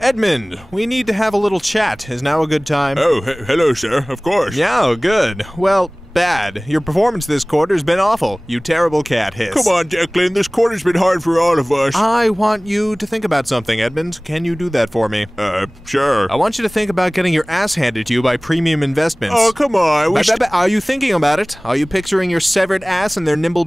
Edmund, we need to have a little chat. Is now a good time? Oh, he- hello, sir. Of course. Yeah, good. Well, bad. Your performance this quarter's been awful. You terrible cat hiss. Come on, Declan. This quarter's been hard for all of us. I want you to think about something, Edmund. Can you do that for me? Uh, sure. I want you to think about getting your ass handed to you by Premium Investments. Oh, come on. Ba- ba- ba- Are you thinking about it? Are you picturing your severed ass and their nimble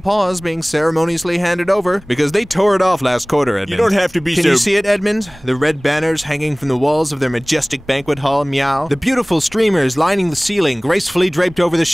paws being ceremoniously handed over? Because they tore it off last quarter, Edmund. you don't have to be Can so. you see it, Edmund? The red banners hanging from the walls of their majestic banquet hall, meow. The beautiful streamers lining the ceiling, gracefully draped over the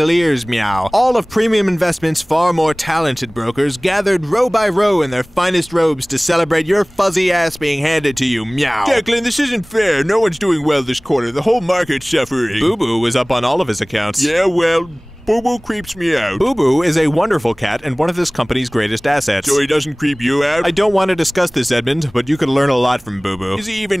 chandeliers, meow. All of Premium Investments' far more talented brokers gathered row by row in their finest robes to celebrate your fuzzy ass being handed to you, meow. Declan, this isn't fair. No one's doing well this quarter. The whole market's suffering. Boo Boo was up on all of his accounts. Yeah, well, Boo Boo creeps me out. Boo Boo is a wonderful cat and one of this company's greatest assets. So he doesn't creep you out? I don't want to discuss this, Edmund, but you could learn a lot from Boo Boo. Is he even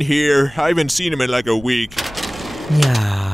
here? I haven't seen him in like a week. Yeah.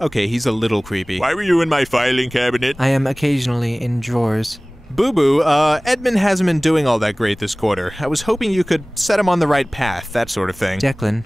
Okay, he's a little creepy. Why were you in my filing cabinet? I am occasionally in drawers. Boo Boo, uh, Edmund hasn't been doing all that great this quarter. I was hoping you could set him on the right path, that sort of thing. Declan,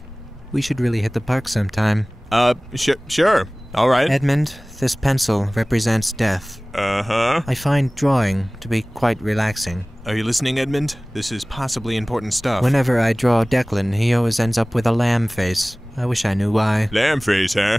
we should really hit the park sometime. Uh, sh- sure. All right. Edmund, this pencil represents death. Uh huh. I find drawing to be quite relaxing. Are you listening, Edmund? This is possibly important stuff. Whenever I draw Declan, he always ends up with a lamb face. I wish I knew why. Lamb face, huh?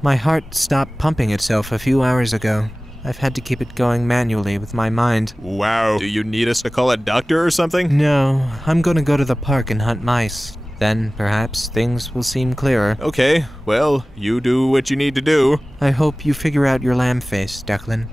My heart stopped pumping itself a few hours ago. I've had to keep it going manually with my mind. Wow. Do you need us to call a doctor or something? No, I'm gonna go to the park and hunt mice. Then, perhaps, things will seem clearer. Okay, well, you do what you need to do. I hope you figure out your lamb face, Declan.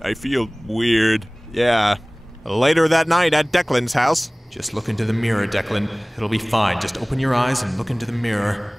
I feel weird. Yeah. Later that night at Declan's house. Just look into the mirror, Declan. It'll be fine. Just open your eyes and look into the mirror.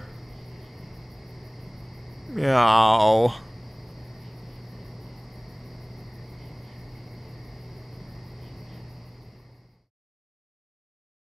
Meow.